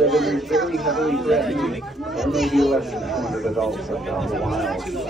have been very heavily threatened and maybe less than 200 adults have gone the wild.